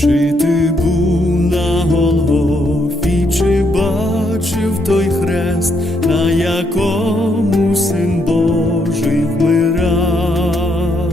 Чи ти був на Голгофі, чи бачив той хрест, на якому син Божий вмирав,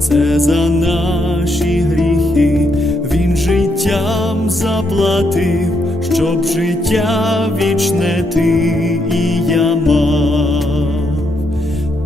це за наші гріхи, він життям заплатив, щоб життя вічне ти і я мав.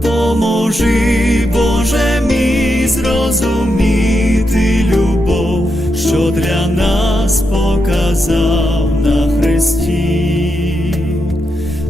Поможи. Нас показав на хресті.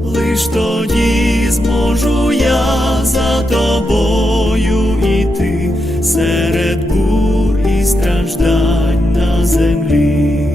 Лиш тоді зможу я за тобою іти серед бур і страждань на землі.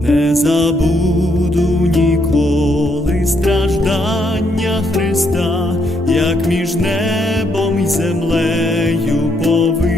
Не забуду ніколи страждання Христа, як між небом і землею повис,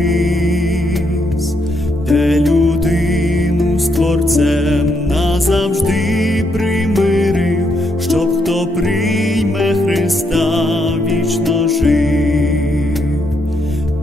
Творцем назавжди примирив, щоб хто прийме Христа вічно жив.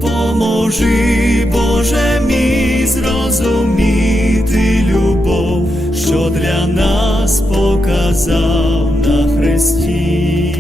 Поможи, Боже мій, зрозуміти любов, що для нас показав на хресті.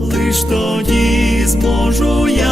Лиш тоді зможу я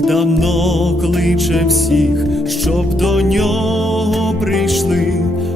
давно кличе всіх, щоб до нього прийшли,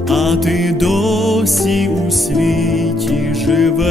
а ти досі у світі живеш,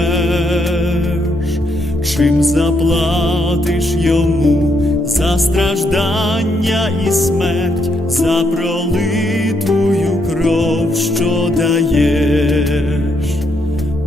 чим заплатиш йому за страждання і смерть, за пролитую кров, що даєш.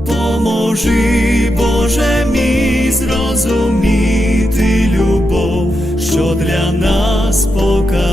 Поможи, Боже мій, зрозуміти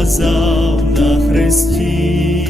показав на хресті.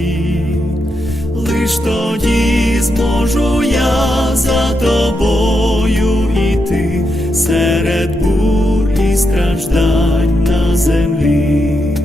Лиш тоді зможу я за тобою іти серед бур і страждань на землі.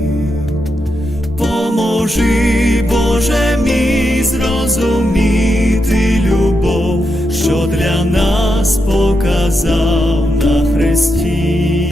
Поможи, Боже мій, зрозуміти любов, що для нас показав на хресті.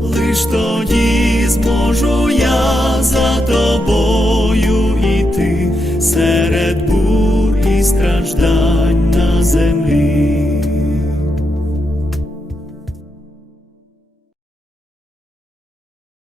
Лиш тоді зможу я